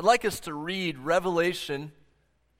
I'd like us to read Revelation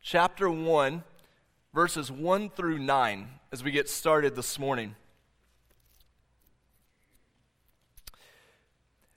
chapter 1, verses 1 through 9 as we get started this morning.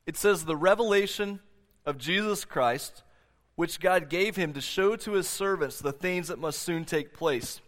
It says, The revelation of Jesus Christ, which God gave him to show to his servants the things that must soon take place.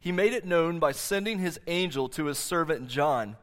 He made it known by sending his angel to his servant John,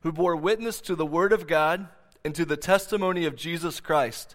who bore witness to the word of God and to the testimony of Jesus Christ,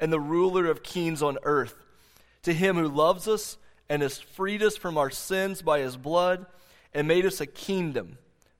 and the ruler of kings on earth. To him who loves us and has freed us from our sins by his blood, and made us a kingdom,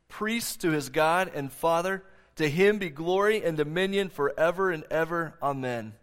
priests to his God and Father. To him be glory and dominion forever and ever. Amen.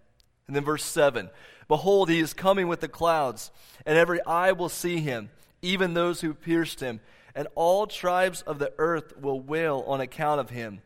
And then verse 7 Behold, he is coming with the clouds, and every eye will see him, even those who pierced him, and all tribes of the earth will wail on account of him.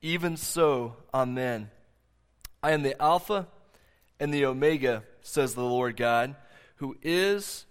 Even so, Amen. I am the Alpha and the Omega, says the Lord God, who is,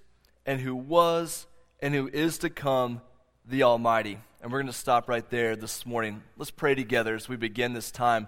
and who was, and who is to come, the Almighty. And we're going to stop right there this morning. Let's pray together as we begin this time.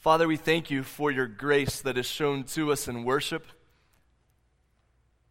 Father, we thank you for your grace that is shown to us in worship.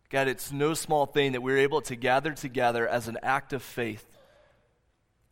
God, it's no small thing that we're able to gather together as an act of faith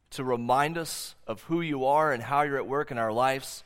to remind us of who you are and how you're at work in our lives.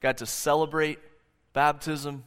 God, to celebrate baptism,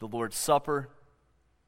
the Lord's Supper,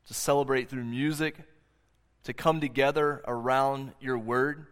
to celebrate through music, to come together around your word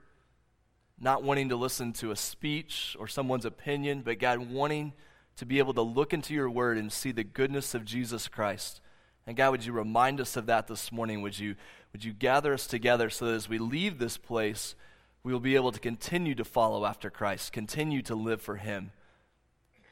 not wanting to listen to a speech or someone's opinion, but God wanting to be able to look into your word and see the goodness of Jesus Christ. And God, would you remind us of that this morning? Would you, would you gather us together so that as we leave this place, we will be able to continue to follow after Christ, continue to live for Him,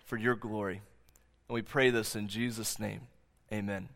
for your glory. And we pray this in Jesus' name. Amen.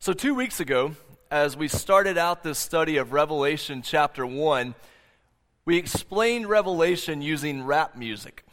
So, two weeks ago, as we started out this study of Revelation chapter 1, we explained Revelation using rap music.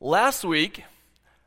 Last week,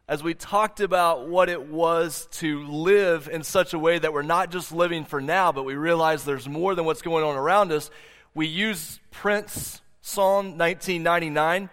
as we talked about what it was to live in such a way that we're not just living for now, but we realize there's more than what's going on around us, we used Prince Psalm 1999.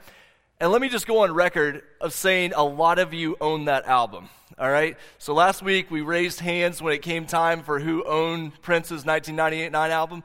And let me just go on record of saying a lot of you own that album. All right? So last week we raised hands when it came time for who owned Prince's 1998 9 album.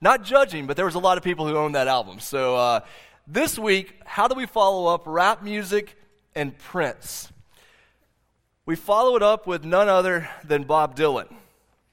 Not judging, but there was a lot of people who owned that album. So uh, this week, how do we follow up rap music and Prince? We follow it up with none other than Bob Dylan.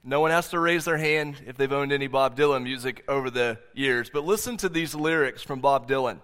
No one has to raise their hand if they've owned any Bob Dylan music over the years, but listen to these lyrics from Bob Dylan.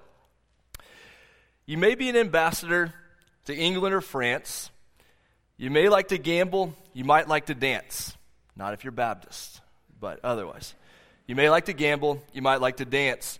You may be an ambassador to England or France. You may like to gamble. You might like to dance. Not if you're Baptist, but otherwise. You may like to gamble, you might like to dance.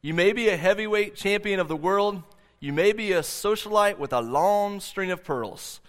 You may be a heavyweight champion of the world, you may be a socialite with a long string of pearls,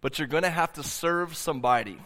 but you're going to have to serve somebody.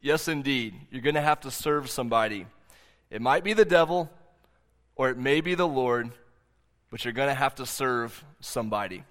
Yes, indeed, you're going to have to serve somebody. It might be the devil, or it may be the Lord, but you're going to have to serve somebody.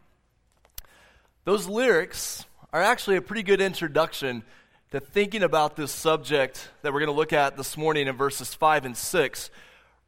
Those lyrics are actually a pretty good introduction to thinking about this subject that we're going to look at this morning in verses 5 and 6.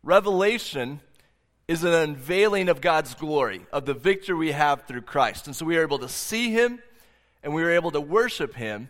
Revelation is an unveiling of God's glory, of the victory we have through Christ. And so we are able to see Him and we are able to worship Him.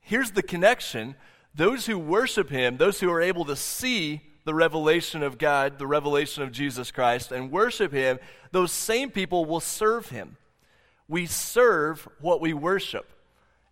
Here's the connection those who worship Him, those who are able to see the revelation of God, the revelation of Jesus Christ, and worship Him, those same people will serve Him. We serve what we worship.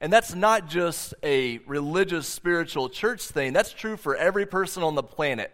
And that's not just a religious, spiritual church thing. That's true for every person on the planet.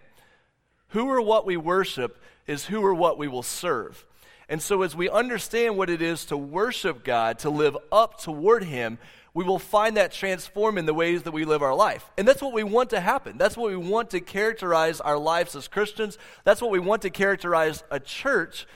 Who or what we worship is who or what we will serve. And so, as we understand what it is to worship God, to live up toward Him, we will find that transform in the ways that we live our life. And that's what we want to happen. That's what we want to characterize our lives as Christians. That's what we want to characterize a church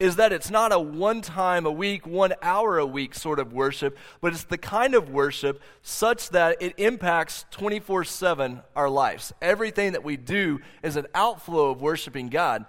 is that it's not a one time a week, one hour a week sort of worship, but it's the kind of worship such that it impacts 24 7 our lives. Everything that we do is an outflow of worshiping God.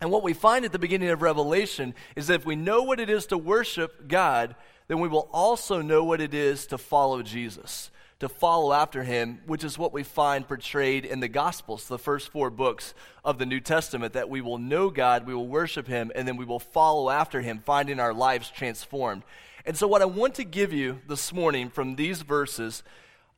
And what we find at the beginning of Revelation is that if we know what it is to worship God, then we will also know what it is to follow Jesus to follow after him, which is what we find portrayed in the Gospels, the first four books of the New Testament, that we will know God, we will worship him, and then we will follow after him, finding our lives transformed. And so, what I want to give you this morning from these verses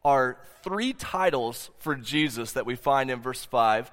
are three titles for Jesus that we find in verse 5,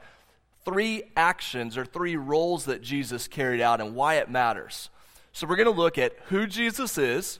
three actions or three roles that Jesus carried out and why it matters. So, we're going to look at who Jesus is,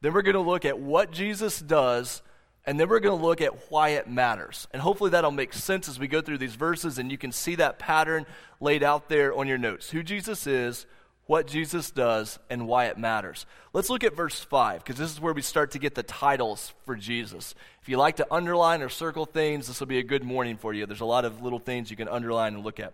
then we're going to look at what Jesus does and then we're going to look at why it matters. And hopefully that'll make sense as we go through these verses and you can see that pattern laid out there on your notes. Who Jesus is, what Jesus does, and why it matters. Let's look at verse 5 because this is where we start to get the titles for Jesus. If you like to underline or circle things, this will be a good morning for you. There's a lot of little things you can underline and look at.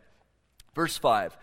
Verse 5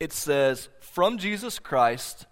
it says, From Jesus Christ,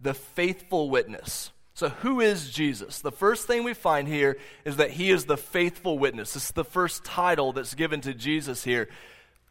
the faithful witness. So, who is Jesus? The first thing we find here is that he is the faithful witness. This is the first title that's given to Jesus here.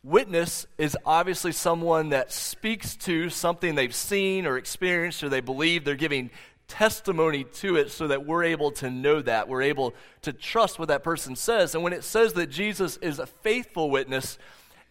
Witness is obviously someone that speaks to something they've seen or experienced or they believe. They're giving testimony to it so that we're able to know that. We're able to trust what that person says. And when it says that Jesus is a faithful witness,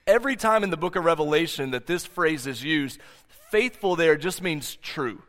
every time in the book of Revelation that this phrase is used, faithful there just means true.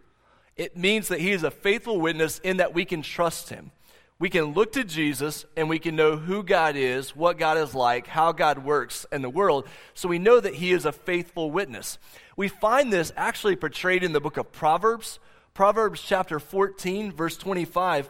It means that he is a faithful witness in that we can trust him. We can look to Jesus and we can know who God is, what God is like, how God works in the world, so we know that he is a faithful witness. We find this actually portrayed in the book of Proverbs. Proverbs chapter 14, verse 25,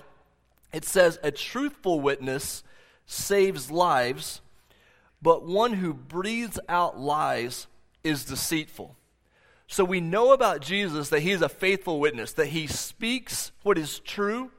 it says, A truthful witness saves lives, but one who breathes out lies is deceitful. So we know about Jesus that he is a faithful witness, that he speaks what is true,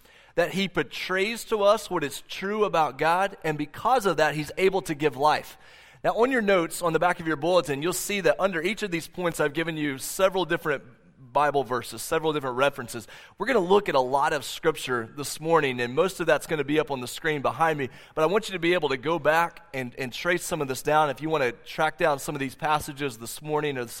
that he portrays to us what is true about God, and because of that, he's able to give life. Now, on your notes on the back of your bulletin, you'll see that under each of these points, I've given you several different Bible verses, several different references. We're going to look at a lot of scripture this morning, and most of that's going to be up on the screen behind me. But I want you to be able to go back and, and trace some of this down. If you want to track down some of these passages this morning or this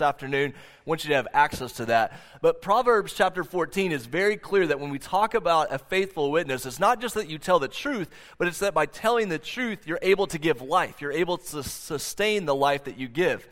afternoon, I want you to have access to that. But Proverbs chapter 14 is very clear that when we talk about a faithful witness, it's not just that you tell the truth, but it's that by telling the truth, you're able to give life. You're able to sustain the life that you give.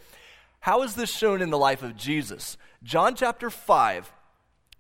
How is this shown in the life of Jesus? John chapter 5,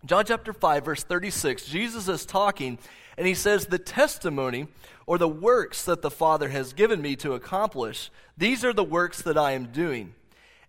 John chapter 5, verse 36, Jesus is talking, and he says, The testimony or the works that the Father has given me to accomplish, these are the works that I am doing.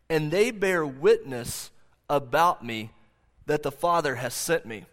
And they bear witness about me that the Father has sent me.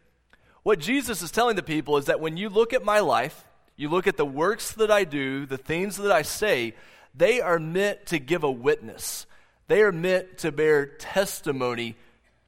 What Jesus is telling the people is that when you look at my life, you look at the works that I do, the things that I say, they are meant to give a witness. They are meant to bear testimony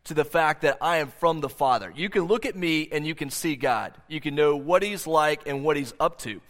to the fact that I am from the Father. You can look at me and you can see God. You can know what He's like and what He's up to.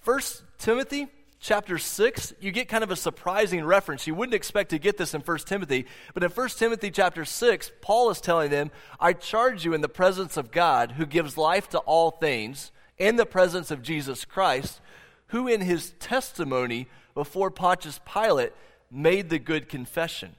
First Timothy chapter 6, you get kind of a surprising reference. You wouldn't expect to get this in 1 Timothy, but in 1 Timothy chapter 6, Paul is telling them, I charge you in the presence of God, who gives life to all things, in the presence of Jesus Christ, who in his testimony before Pontius Pilate made the good confession.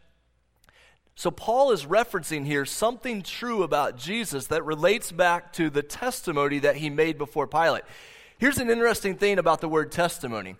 So, Paul is referencing here something true about Jesus that relates back to the testimony that he made before Pilate. Here's an interesting thing about the word testimony.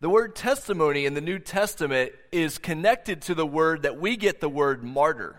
The word testimony in the New Testament is connected to the word that we get the word martyr.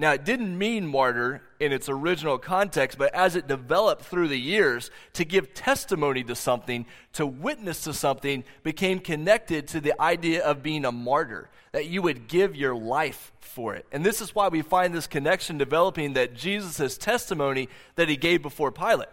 Now, it didn't mean martyr in its original context, but as it developed through the years, to give testimony to something, to witness to something, became connected to the idea of being a martyr, that you would give your life for it. And this is why we find this connection developing that Jesus' testimony that he gave before Pilate.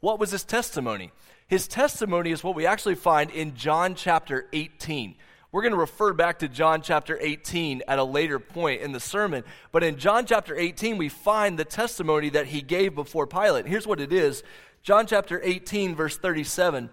What was his testimony? His testimony is what we actually find in John chapter 18. We're going to refer back to John chapter 18 at a later point in the sermon. But in John chapter 18, we find the testimony that he gave before Pilate. Here's what it is John chapter 18, verse 37.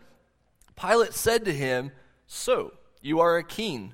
Pilate said to him, So, you are a king.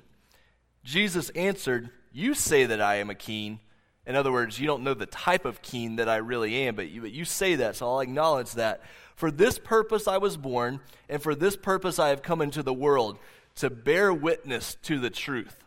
Jesus answered, You say that I am a king. In other words, you don't know the type of king that I really am, but you, but you say that, so I'll acknowledge that. For this purpose I was born, and for this purpose I have come into the world, to bear witness to the truth.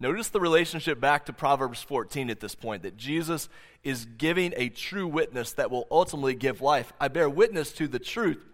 Notice the relationship back to Proverbs 14 at this point that Jesus is giving a true witness that will ultimately give life. I bear witness to the truth,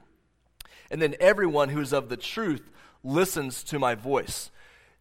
and then everyone who is of the truth listens to my voice.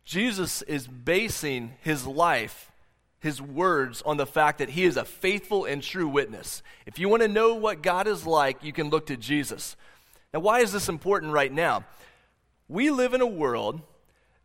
Jesus is basing his life, his words, on the fact that he is a faithful and true witness. If you want to know what God is like, you can look to Jesus. Now, why is this important right now? We live in a world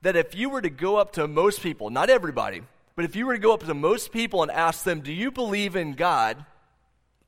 that if you were to go up to most people, not everybody, but if you were to go up to most people and ask them, Do you believe in God?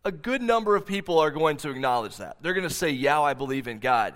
a good number of people are going to acknowledge that. They're going to say, Yeah, I believe in God.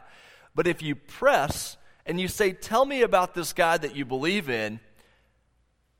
But if you press and you say, Tell me about this God that you believe in,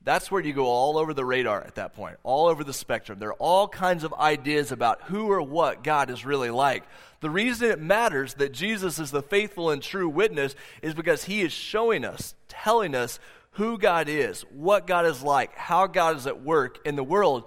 that's where you go all over the radar at that point, all over the spectrum. There are all kinds of ideas about who or what God is really like. The reason it matters that Jesus is the faithful and true witness is because he is showing us, telling us who God is, what God is like, how God is at work in the world.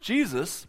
Jesus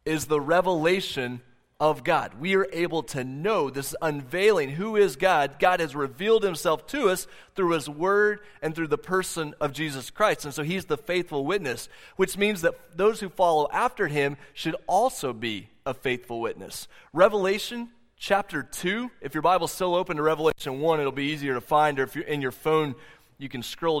is the revelation of God. We are able to know this unveiling who is God. God has revealed himself to us through his word and through the person of Jesus Christ. And so he's the faithful witness, which means that those who follow after him should also be a faithful witness. Revelation chapter 2, if your Bible's still open to Revelation 1, it'll be easier to find, or if you're in your phone, you can scroll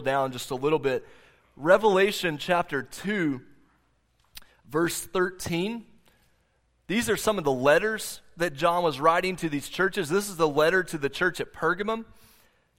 down just a little bit. Revelation chapter 2, verse 13 these are some of the letters that John was writing to these churches. This is the letter to the church at Pergamum.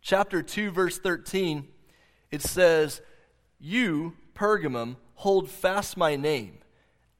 Chapter 2, verse 13, it says, You, Pergamum, hold fast my name,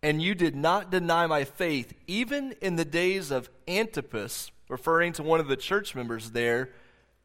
and you did not deny my faith, even in the days of Antipas, referring to one of the church members there.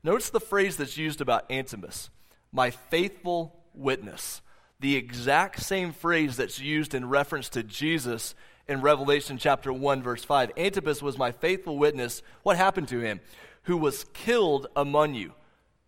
Notice the phrase that's used about Antipas, my faithful witness. The exact same phrase that's used in reference to Jesus in Revelation chapter 1, verse 5. Antipas was my faithful witness. What happened to him? Who was killed among you.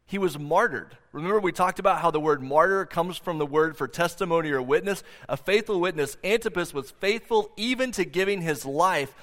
He was martyred. Remember, we talked about how the word martyr comes from the word for testimony or witness. A faithful witness. Antipas was faithful even to giving his life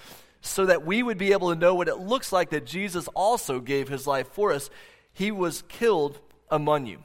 so that we would be able to know what it looks like that Jesus also gave his life for us. He was killed among you.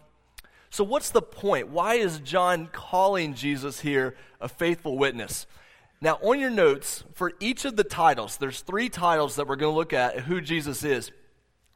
So, what's the point? Why is John calling Jesus here a faithful witness? Now, on your notes, for each of the titles, there's three titles that we're going to look at who Jesus is.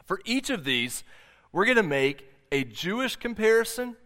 For each of these, we're going to make a Jewish comparison,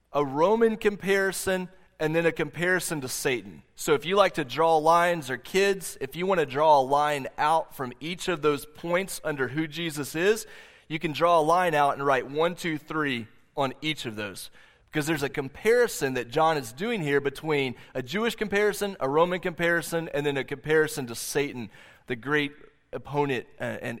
a Roman comparison, and then a comparison to Satan. So if you like to draw lines, or kids, if you want to draw a line out from each of those points under who Jesus is, you can draw a line out and write one, two, three on each of those because there's a comparison that John is doing here between a Jewish comparison, a Roman comparison, and then a comparison to Satan, the great opponent uh, and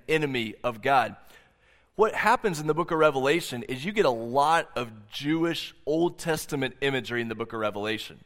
enemy of God. What happens in the book of Revelation is you get a lot of Jewish Old Testament imagery in the book of Revelation.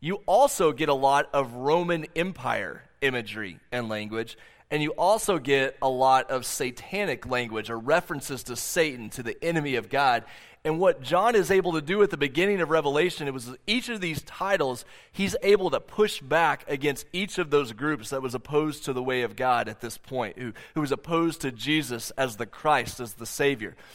You also get a lot of Roman Empire imagery and language, and you also get a lot of satanic language or references to Satan, to the enemy of God. And what John is able to do at the beginning of Revelation, it was each of these titles, he's able to push back against each of those groups that was opposed to the way of God at this point, who, who was opposed to Jesus as the Christ, as the Savior.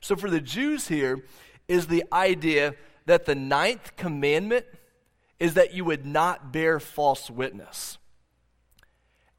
So for the Jews here, is the idea that the ninth commandment is that you would not bear false witness.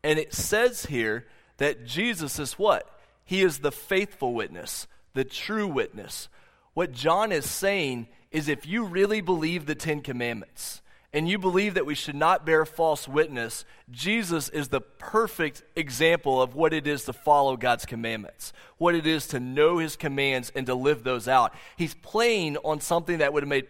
And it says here that Jesus is what? He is the faithful witness, the true witness, what John is saying is if you really believe the Ten Commandments and you believe that we should not bear false witness, Jesus is the perfect example of what it is to follow God's commandments, what it is to know his commands and to live those out. He's playing on something that would have made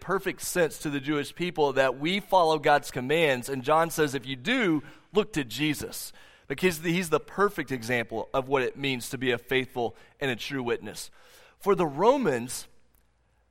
perfect sense to the Jewish people that we follow God's commands. And John says, if you do, look to Jesus because he's the perfect example of what it means to be a faithful and a true witness. For the Romans,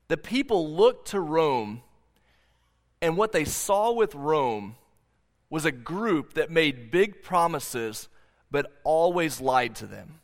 the people looked to Rome, and what they saw with Rome was a group that made big promises but always lied to them.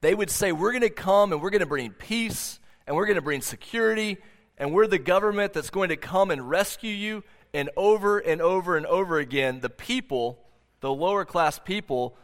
They would say, We're going to come and we're going to bring peace and we're going to bring security and we're the government that's going to come and rescue you. And over and over and over again, the people, the lower class people,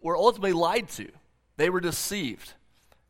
were ultimately lied to. They were deceived.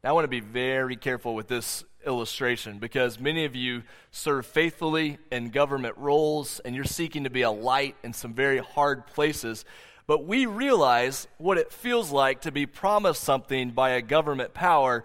Now, I want to be very careful with this illustration because many of you serve faithfully in government roles and you're seeking to be a light in some very hard places. But we realize what it feels like to be promised something by a government power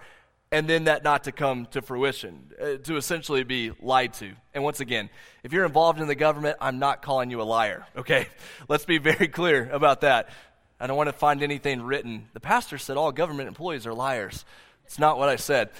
and then that not to come to fruition, uh, to essentially be lied to. And once again, if you're involved in the government, I'm not calling you a liar, okay? Let's be very clear about that. I don't want to find anything written. The pastor said all government employees are liars. It's not what I said.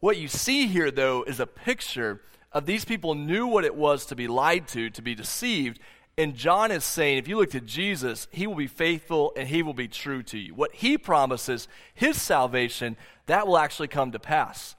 What you see here, though, is a picture of these people knew what it was to be lied to, to be deceived. And John is saying, if you look to Jesus, he will be faithful and he will be true to you. What he promises, his salvation, that will actually come to pass.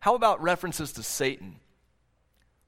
How about references to Satan?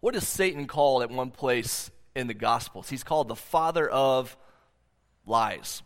What is Satan called at one place in the Gospels? He's called the father of lies.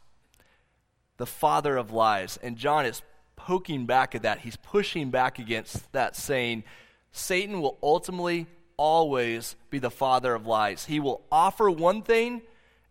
The father of lies. And John is poking back at that. He's pushing back against that, saying, Satan will ultimately always be the father of lies. He will offer one thing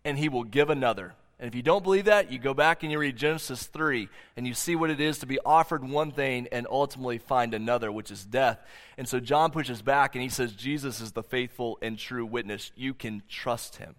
and he will give another. And if you don't believe that, you go back and you read Genesis 3 and you see what it is to be offered one thing and ultimately find another, which is death. And so John pushes back and he says, Jesus is the faithful and true witness. You can trust him.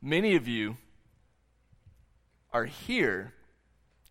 Many of you are here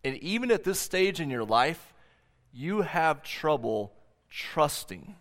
and even at this stage in your life, you have trouble trusting.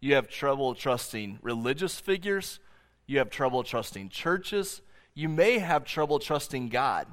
You have trouble trusting religious figures. You have trouble trusting churches. You may have trouble trusting God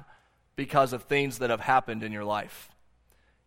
because of things that have happened in your life.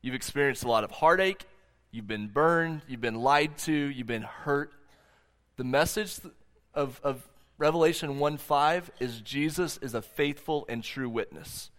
You've experienced a lot of heartache. You've been burned. You've been lied to. You've been hurt. The message of, of Revelation 1 5 is Jesus is a faithful and true witness.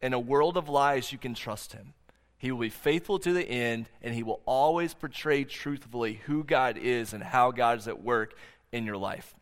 In a world of lies, you can trust him. He will be faithful to the end, and he will always portray truthfully who God is and how God is at work in your life.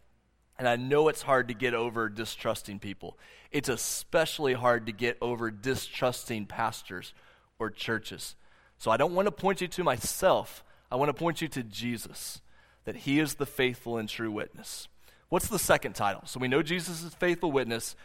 And I know it's hard to get over distrusting people. It's especially hard to get over distrusting pastors or churches. So I don't want to point you to myself. I want to point you to Jesus, that he is the faithful and true witness. What's the second title? So we know Jesus is faithful witness.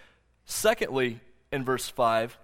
Secondly, in verse 5,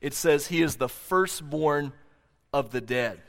it says he is the firstborn of the dead.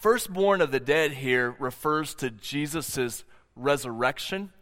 Firstborn of the dead here refers to Jesus' resurrection,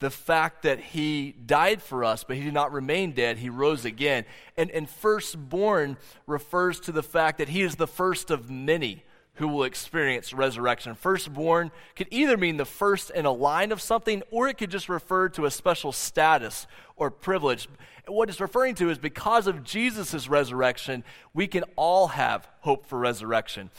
the fact that he died for us, but he did not remain dead, he rose again. And, and firstborn refers to the fact that he is the first of many who will experience resurrection. Firstborn could either mean the first in a line of something, or it could just refer to a special status or privilege. What it's referring to is because of Jesus' resurrection, we can all have hope for resurrection.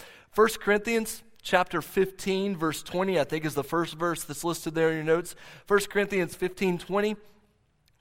1 Corinthians chapter 15, verse 20, I think is the first verse that's listed there in your notes. 1 Corinthians 15, 20.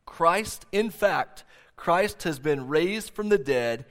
Christ, in fact, Christ has been raised from the dead.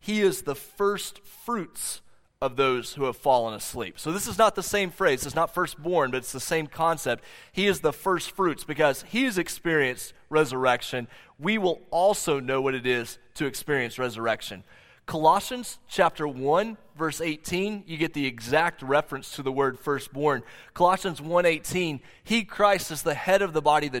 He is the first fruits of those who have fallen asleep. So this is not the same phrase. It's not firstborn, but it's the same concept. He is the first fruits because he has experienced resurrection. We will also know what it is to experience resurrection. Colossians chapter 1 verse 18, you get the exact reference to the word firstborn. Colossians 1:18, he Christ is the head of the body the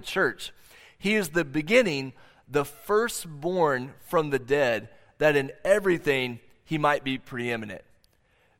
church. He is the beginning, the firstborn from the dead, that in everything he might be preeminent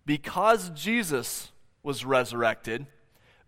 because Jesus was resurrected,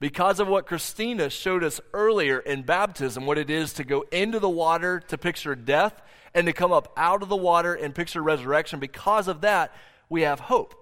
because of what Christina showed us earlier in baptism, what it is to go into the water to picture death and to come up out of the water and picture resurrection, because of that, we have hope.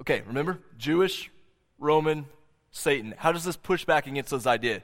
Okay, remember? Jewish, Roman, Satan. How does this push back against this idea?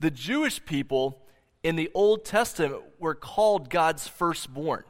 The Jewish people in the Old Testament were called God's firstborn.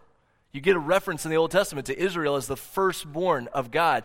You get a reference in the Old Testament to Israel as the firstborn of God.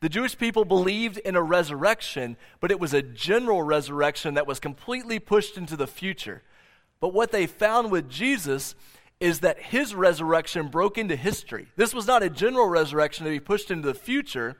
The Jewish people believed in a resurrection, but it was a general resurrection that was completely pushed into the future. But what they found with Jesus is that his resurrection broke into history. This was not a general resurrection to be pushed into the future.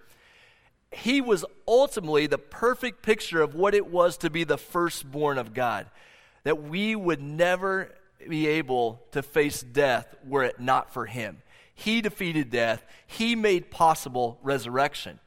He was ultimately the perfect picture of what it was to be the firstborn of God. That we would never be able to face death were it not for him. He defeated death, he made possible resurrection.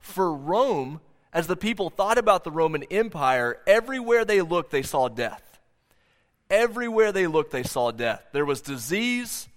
For Rome, as the people thought about the Roman Empire, everywhere they looked, they saw death. Everywhere they looked, they saw death. There was disease,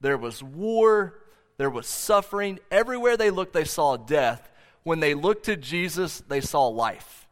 there was war, there was suffering. Everywhere they looked, they saw death. When they looked to Jesus, they saw life.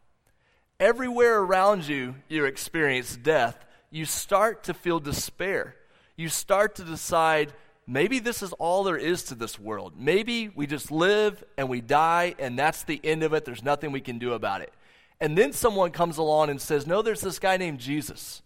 Everywhere around you, you experience death. You start to feel despair. You start to decide, maybe this is all there is to this world. Maybe we just live and we die, and that's the end of it. There's nothing we can do about it. And then someone comes along and says, No, there's this guy named Jesus.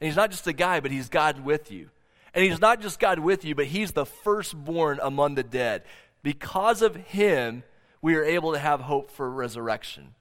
And he's not just a guy, but he's God with you. And he's not just God with you, but he's the firstborn among the dead. Because of him, we are able to have hope for resurrection.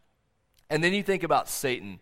And then you think about Satan,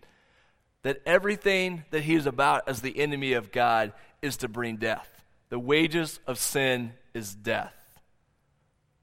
that everything that he is about as the enemy of God is to bring death. The wages of sin is death.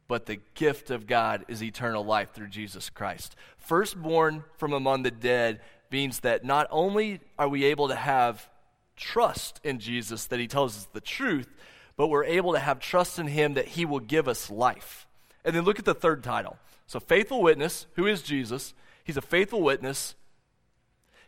But the gift of God is eternal life through Jesus Christ. Firstborn from among the dead means that not only are we able to have trust in Jesus that he tells us the truth, but we're able to have trust in him that he will give us life. And then look at the third title. So, faithful witness, who is Jesus? He's a faithful witness.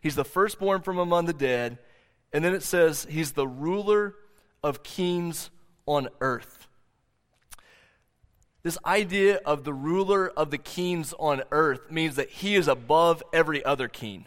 He's the firstborn from among the dead. And then it says, He's the ruler of kings on earth. This idea of the ruler of the kings on earth means that he is above every other king.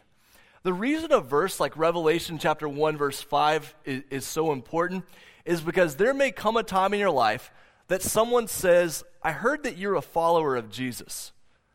The reason a verse like Revelation chapter 1, verse 5 is, is, so important is because there may come a time in your life that someone says, I heard that you're a follower of Jesus.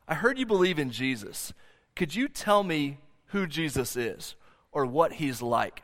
I heard you believe in Jesus. Could you tell me who Jesus is or what he's like?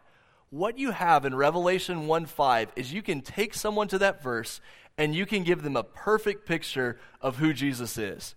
What you have in Revelation 1 5 is you can take someone to that verse and you can give them a perfect picture of who Jesus is.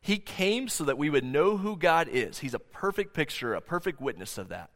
He came so that we would know who God is. He's a perfect picture, a perfect witness of that.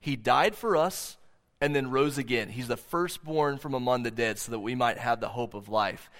He died for us and then rose again. He's the firstborn from among the dead so that we might have the hope of life.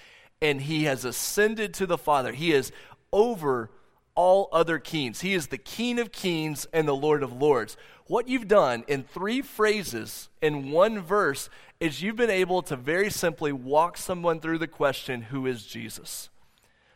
And he has ascended to the Father. He is over all other kings. He is the King of kings and the Lord of lords. What you've done in three phrases in one verse is you've been able to very simply walk someone through the question, Who is Jesus?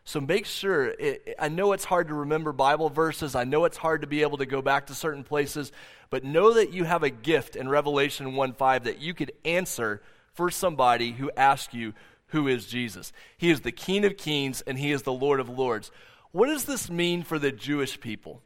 So make sure, it, I know it's hard to remember Bible verses. I know it's hard to be able to go back to certain places, but know that you have a gift in Revelation 1 5 that you could answer for somebody who asks you, Who is Jesus? He is the King of kings and He is the Lord of lords. What does this mean for the Jewish people?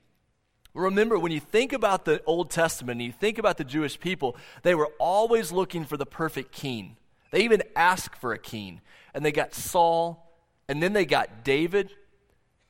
Remember, when you think about the Old Testament and you think about the Jewish people, they were always looking for the perfect king. They even asked for a king. And they got Saul, and then they got David,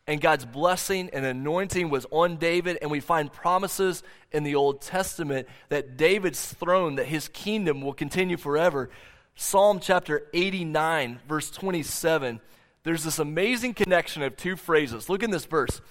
and God's blessing and anointing was on David. And we find promises in the Old Testament that David's throne, that his kingdom will continue forever. Psalm chapter 89, verse 27, there's this amazing connection of two phrases. Look in this verse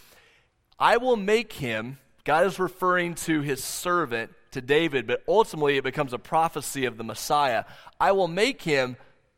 I will make him, God is referring to his servant, to David, but ultimately it becomes a prophecy of the Messiah. I will make him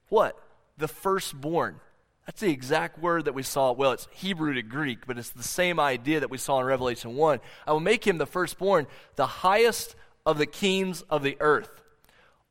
what? The firstborn. That's the exact word that we saw. Well, it's Hebrew to Greek, but it's the same idea that we saw in Revelation 1. I will make him the firstborn, the highest of the kings of the earth.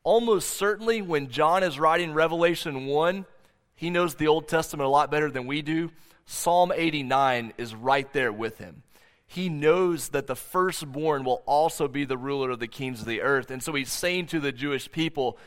Almost certainly, when John is writing Revelation 1, he knows the Old Testament a lot better than we do. Psalm 89 is right there with him. He knows that the firstborn will also be the ruler of the kings of the earth. And so he's saying to the Jewish people,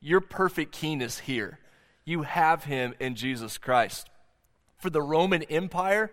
Your perfect king is here you have him in Jesus Christ. For the Roman Empire,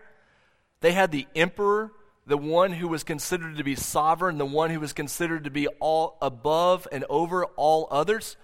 they had the emperor, the one who was considered to be sovereign, the one who was considered to be all above and over all others.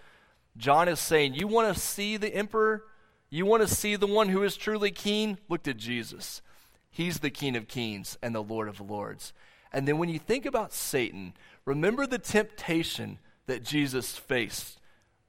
John is saying, You want to see the emperor? You want to see the one who is truly king? Look to Jesus. He's the King of kings and the Lord of lords. And then when you think about Satan, remember the temptation that Jesus faced.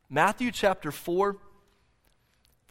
Matthew chapter 4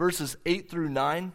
verses 8 through 9.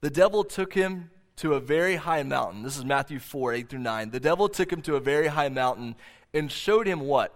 The devil took him to a very high mountain. This is Matthew 4, 8 through 9. The devil took him to a very high mountain and showed him what?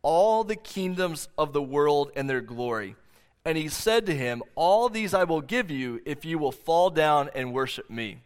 All the kingdoms of the world and their glory. And he said to him, All these I will give you if you will fall down and worship me.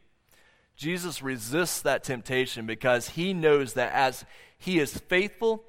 Jesus resists that temptation because he knows that as he is faithful,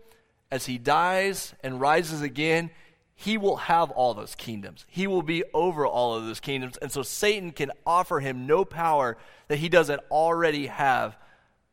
as he dies and rises again, he will have all those kingdoms. He will be over all of those kingdoms. And so Satan can offer him no power that he doesn't already have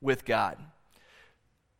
with God.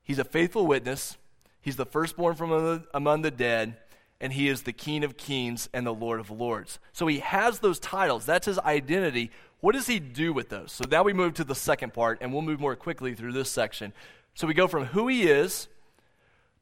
He's a faithful witness. He's the firstborn from among the dead, and he is the King of kings and the Lord of lords. So he has those titles. That's his identity. What does he do with those? So now we move to the second part, and we'll move more quickly through this section. So we go from who he is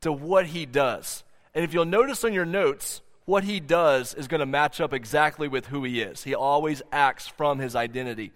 to what he does. And if you'll notice on your notes, what he does is going to match up exactly with who he is. He always acts from his identity.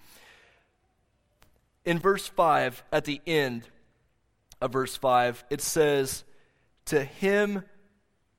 In verse 5, at the end of verse 5, it says, To him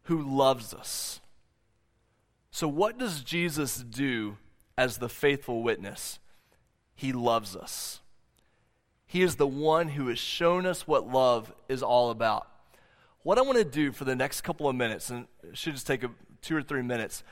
who loves us. So, what does Jesus do as the faithful witness? He loves us. He is the one who has shown us what love is all about. What I want to do for the next couple of minutes, and it should just take a, two or three minutes,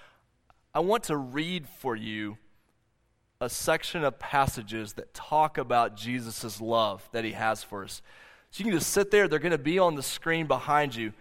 I want to read for you a section of passages that talk about Jesus' love that he has for us. So you can just sit there, they're going to be on the screen behind you.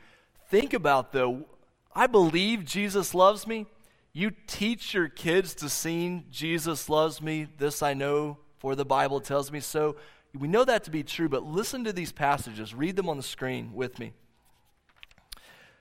Think about, though, I believe Jesus loves me. You teach your kids to sing, Jesus loves me, this I know, for the Bible tells me so. We know that to be true, but listen to these passages. Read them on the screen with me.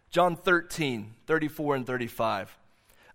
John 13, 34 and 35.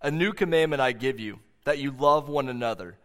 A new commandment I give you, that you love one another.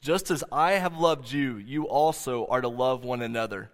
Just as I have loved you, you also are to love one another.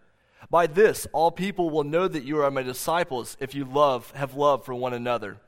By this, all people will know that you are my disciples if you love, have love for one another.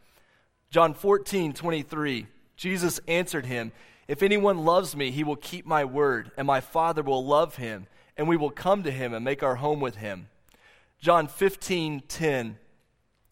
John 14, 23. Jesus answered him, If anyone loves me, he will keep my word, and my Father will love him, and we will come to him and make our home with him. John 15, 10.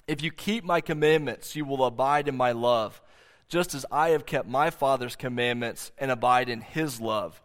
If you keep my commandments, you will abide in my love, just as I have kept my Father's commandments and abide in his love.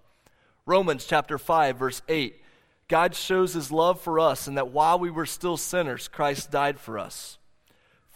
Romans chapter 5 verse 8. God shows his love for us and that while we were still sinners, Christ died for us.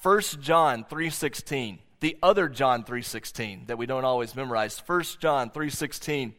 1 John 3:16. The other John 3:16 that we don't always memorize. 1 John 3:16.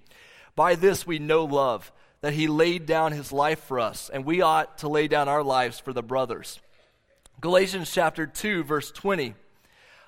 By this we know love, that he laid down his life for us, and we ought to lay down our lives for the brothers. Galatians chapter 2, verse 20.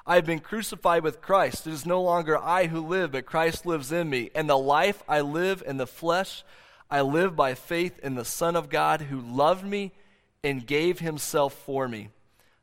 I have been crucified with Christ. It is no longer I who live, but Christ lives in me. And the life I live in the flesh, I live by faith in the Son of God who loved me and gave himself for me.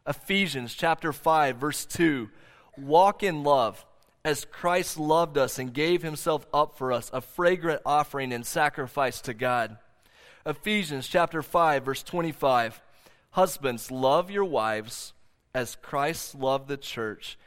Ephesians chapter 5, verse 2. Walk in love as Christ loved us and gave himself up for us, a fragrant offering and sacrifice to God. Ephesians chapter 5, verse 25. Husbands, love your wives as Christ loved the church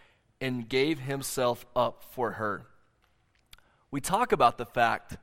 and gave himself up for her. We talk about the fact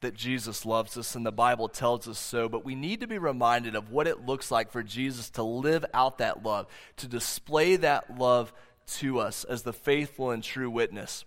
that Jesus loves us and the Bible tells us so, but we need to be reminded of what it looks like for Jesus to live out that love, to display that love to us as the faithful and true witness.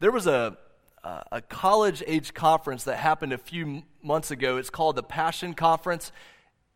There was a, a college age conference that happened a few months ago. It's called the Passion Conference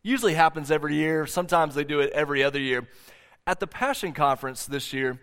usually happens every year. Sometimes they do it every other year. At the Passion Conference this year,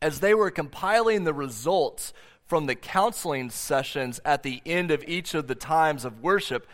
as they were compiling the results from the counseling sessions at the end of each of the times of worship,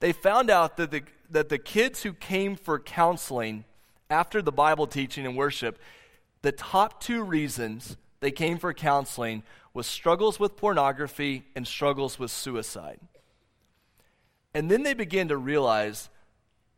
they found out that the, that the kids who came for counseling after the Bible teaching and worship, the top two reasons they came for counseling was struggles with pornography and struggles with suicide. And then they began to realize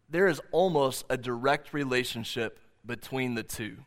there is almost a direct relationship between the two.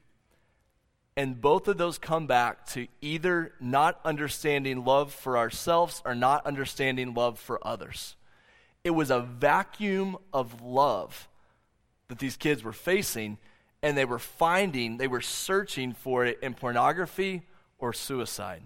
And both of those come back to either not understanding love for ourselves or not understanding love for others. It was a vacuum of love that these kids were facing, and they were finding, they were searching for it in pornography or suicide.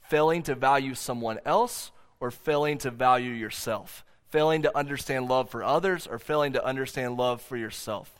Failing to value someone else or failing to value yourself failing to understand love for others, or failing to understand love for yourself.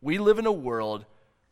We live in a world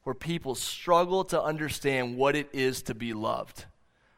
where people struggle to understand what it is to be loved.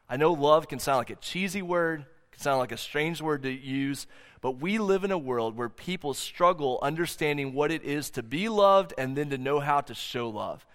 I know love can sound like a cheesy word, can sound like a strange word to use, but we live in a world where people struggle understanding what it is to be loved and then to know how to show love.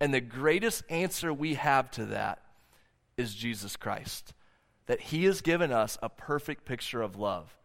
And the greatest answer we have to that is Jesus Christ. That he has given us a perfect picture of love.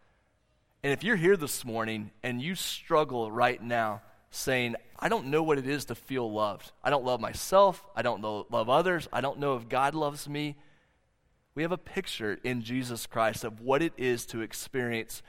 And if you're here this morning and you struggle right now saying, I don't know what it is to feel loved. I don't love myself. I don't know, love others. I don't know if God loves me. We have a picture in Jesus Christ of what it is to experience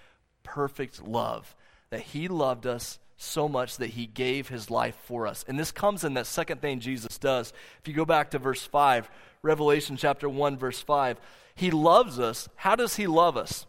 perfect love, that He loved us so much that He gave His life for us. And this comes in that second thing Jesus does. If you go back to verse 5, Revelation chapter 1, verse 5, He loves us. How does He love us?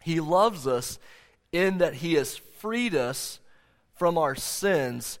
He loves us in that He has freed us from our sins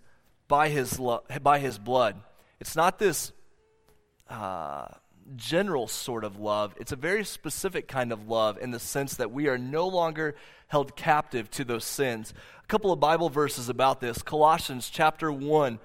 by His, lo- by his blood. It's not this. Uh, general sort of love. It's a very specific kind of love in the sense that we are no longer held captive to those sins. A couple of Bible verses about this Colossians chapter 1,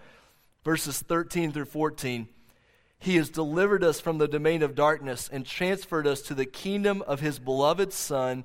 verses 13 through 14. He has delivered us from the domain of darkness and transferred us to the kingdom of his beloved Son,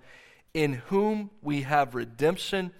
in whom we have redemption,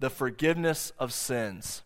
the forgiveness of sins.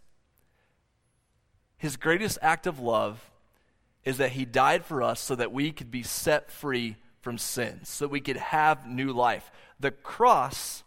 His greatest act of love is that he died for us so that we could be set free from sin, so we could have new life. The cross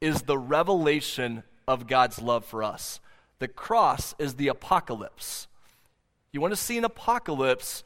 is the revelation of God's love for us. The cross is the apocalypse. You want to see an apocalypse,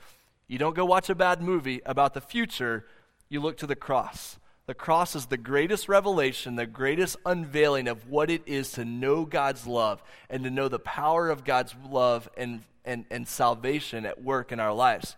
you don't go watch a bad movie about the future, you look to the cross. The cross is the greatest revelation, the greatest unveiling of what it is to know God's love and to know the power of God's love and and, and salvation at work in our lives.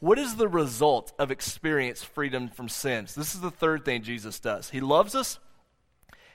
What is the result of experience freedom from sins? This is the third thing Jesus does. He loves us,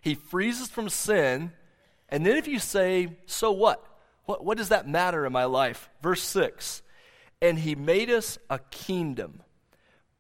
He frees us from sin, and then if you say, So what? What, what does that matter in my life? Verse 6 And He made us a kingdom,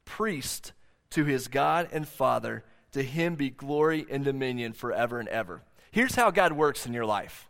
priest to His God and Father. To Him be glory and dominion forever and ever. Here's how God works in your life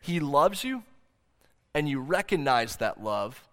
He loves you and you recognize that love,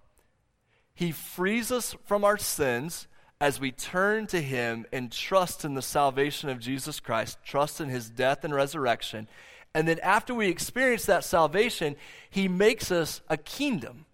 He frees us from our sins as we turn to Him and trust in the salvation of Jesus Christ, trust in His death and resurrection. And then after we experience that salvation, He makes us a kingdom,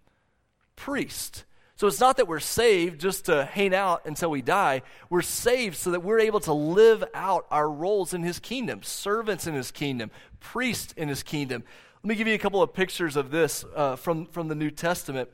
priest. So it's not that we're saved just to hang out until we die. We're saved so that we're able to live out our roles in His kingdom, servants in His kingdom, priests in His kingdom. Let me give you a couple of pictures of this uh, from, from the New Testament.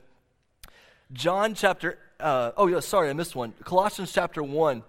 John chapter, uh, oh, yeah, sorry, I missed one. Colossians chapter 1,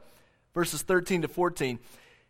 verses 13 to 14.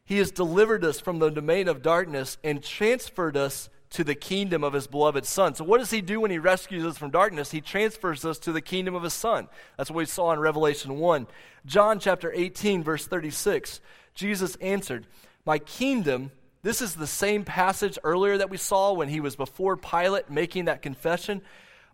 He has delivered us from the domain of darkness and transferred us to the kingdom of his beloved Son. So, what does he do when he rescues us from darkness? He transfers us to the kingdom of his Son. That's what we saw in Revelation 1. John chapter 18, verse 36. Jesus answered, My kingdom this is the same passage earlier that we saw when he was before Pilate making that confession.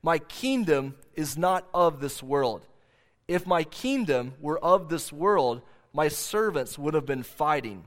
My kingdom is not of this world. If my kingdom were of this world, my servants would have been fighting,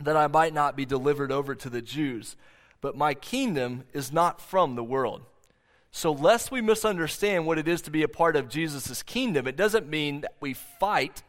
that I might not be delivered over to the Jews. But my kingdom is not from the world. So, lest we misunderstand what it is to be a part of Jesus' kingdom, it doesn't mean that we fight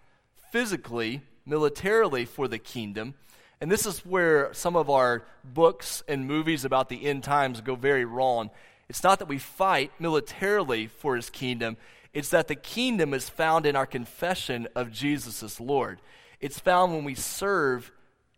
physically, militarily for the kingdom. And this is where some of our books and movies about the end times go very wrong. It's not that we fight militarily for his kingdom, it's that the kingdom is found in our confession of Jesus as Lord. It's found when we serve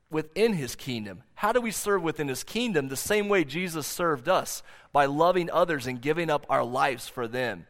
within his kingdom. How do we serve within his kingdom? The same way Jesus served us by loving others and giving up our lives for them.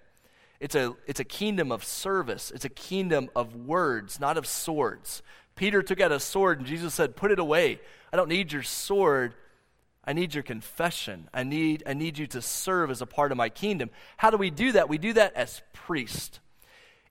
It's a, it's a kingdom of service. It's a kingdom of words, not of swords. Peter took out a sword and Jesus said, Put it away. I don't need your sword. I need your confession. I need, I need you to serve as a part of my kingdom. How do we do that? We do that as priests.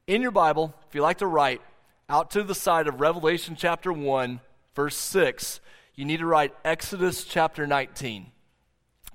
In your Bible, if you like to write, out to the side of Revelation chapter 1, verse 6, you need to write Exodus chapter 19.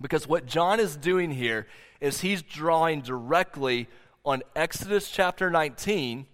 Because what John is doing here is he's drawing directly on Exodus chapter 19,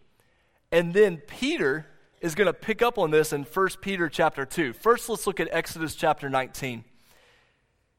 and then Peter is going to pick up on this in 1 Peter chapter 2. First, let's look at Exodus chapter 19.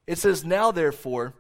It says, Now therefore,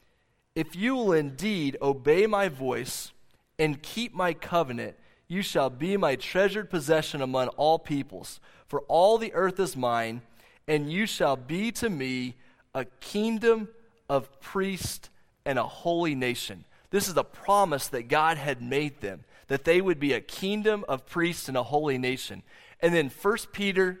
if you will indeed obey my voice and keep my covenant, you shall be my treasured possession among all peoples. For all the earth is mine, and you shall be to me a kingdom of priests and a holy nation. This is a promise that God had made them that they would be a kingdom of priests and a holy nation. And then 1 Peter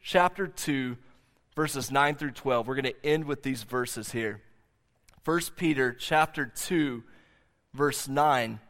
chapter 2 verses 9 through 12. We're going to end with these verses here. 1 Peter chapter 2 verse 9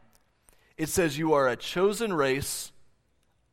it says you are a chosen race,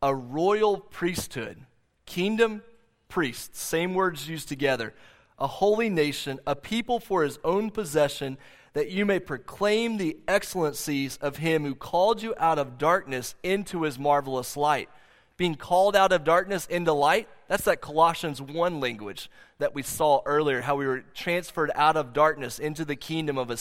a royal priesthood, kingdom priests, same words used together, a holy nation, a people for his own possession, that you may proclaim the excellencies of him who called you out of darkness into his marvelous light. Being called out of darkness into light, that's that Colossians 1 language that we saw earlier, how we were transferred out of darkness into the kingdom of his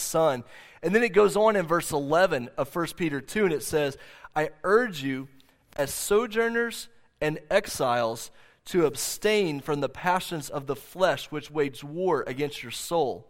son. And then it goes on in verse 11 of 1 Peter 2, and it says, I urge you, as sojourners and exiles, to abstain from the passions of the flesh which wage war against your soul.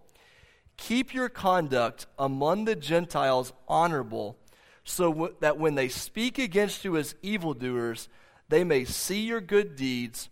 Keep your conduct among the Gentiles honorable, so w- that when they speak against you as evildoers, they may see your good deeds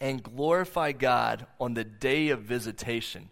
and glorify God on the day of visitation.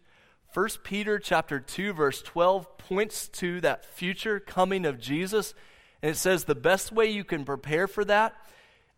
1 Peter chapter 2 verse 12 points to that future coming of Jesus and it says the best way you can prepare for that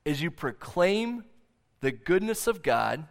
is you proclaim the goodness of God,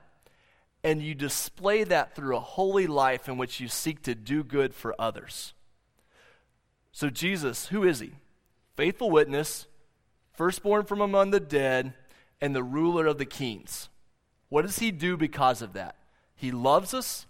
and you display that through a holy life in which you seek to do good for others. So, Jesus, who is he? Faithful witness, firstborn from among the dead, and the ruler of the kings. What does he do because of that? He loves us,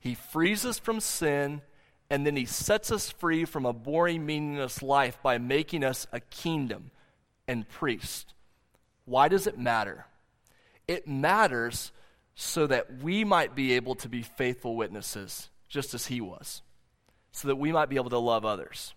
he frees us from sin, and then he sets us free from a boring, meaningless life by making us a kingdom and priest. Why does it matter? It matters so that we might be able to be faithful witnesses, just as he was, so that we might be able to love others.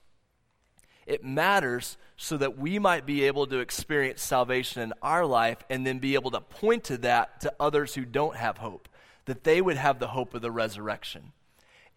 It matters so that we might be able to experience salvation in our life and then be able to point to that to others who don't have hope, that they would have the hope of the resurrection.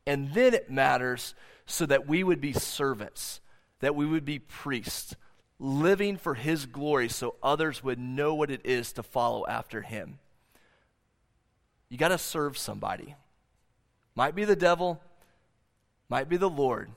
And then it matters so that we would be servants, that we would be priests, living for His glory so others would know what it is to follow after Him. You got to serve somebody. Might be the devil, might be the Lord,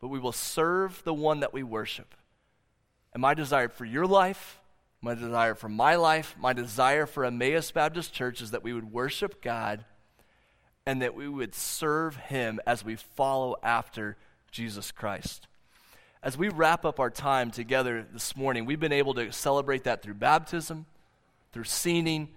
but we will serve the one that we worship. And my desire for your life, my desire for my life, my desire for Emmaus Baptist Church is that we would worship God and that we would serve Him as we follow after Jesus Christ as we wrap up our time together this morning, we've been able to celebrate that through baptism, through singing,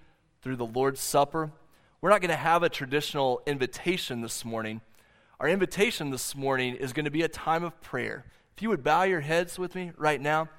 through the Lord's Supper. We're not going to have a traditional invitation this morning. Our invitation this morning is going to be a time of prayer. If you would bow your heads with me right now,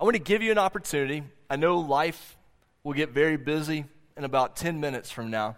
I want to give you an opportunity. I know life will get very busy in about 10 minutes from now,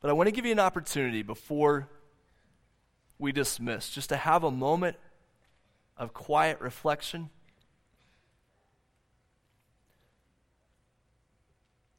but I want to give you an opportunity before we dismiss, just to have a moment of quiet reflection.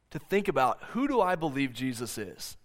To think about who do I believe Jesus is?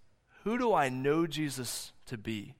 Who do I know Jesus to be?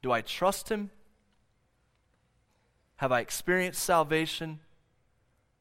Do I trust him? Have I experienced salvation?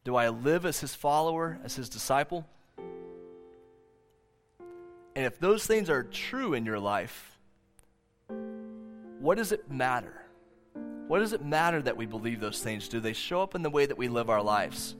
Do I live as his follower, as his disciple? And if those things are true in your life, what does it matter? What does it matter that we believe those things? Do they show up in the way that we live our lives?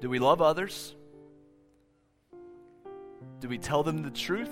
Do we love others? Do we tell them the truth?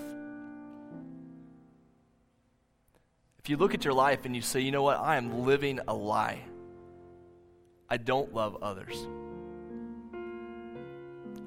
If you look at your life and you say, you know what, I am living a lie, I don't love others.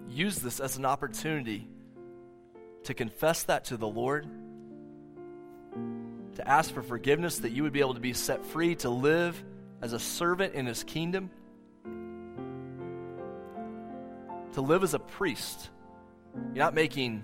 Use this as an opportunity to confess that to the Lord to ask for forgiveness, that you would be able to be set free to live as a servant in his kingdom, to live as a priest. You're not making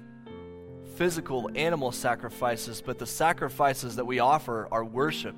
physical animal sacrifices, but the sacrifices that we offer are worship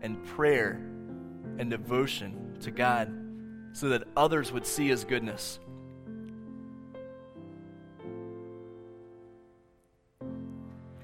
and prayer and devotion to God so that others would see his goodness.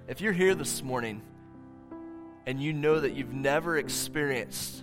If you're here this morning and you know that you've never experienced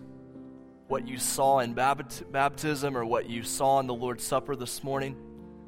what you saw in baptism or what you saw in the Lord's Supper this morning,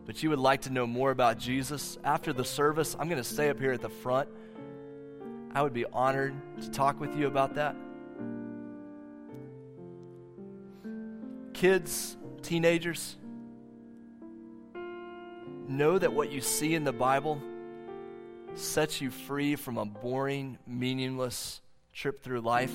but you would like to know more about Jesus, after the service, I'm going to stay up here at the front. I would be honored to talk with you about that. Kids, teenagers, know that what you see in the Bible sets you free from a boring, meaningless trip through life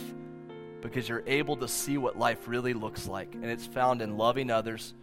because you're able to see what life really looks like. And it's found in loving others,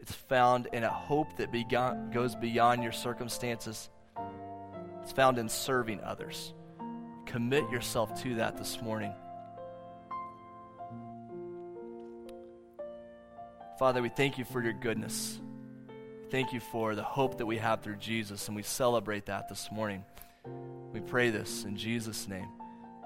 it's found in a hope that begon, goes beyond your circumstances, it's found in serving others. Commit yourself to that this morning. Father, we thank you for your goodness. Thank you for the hope that we have through Jesus, and we celebrate that this morning. We pray this in Jesus' name.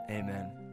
Amen.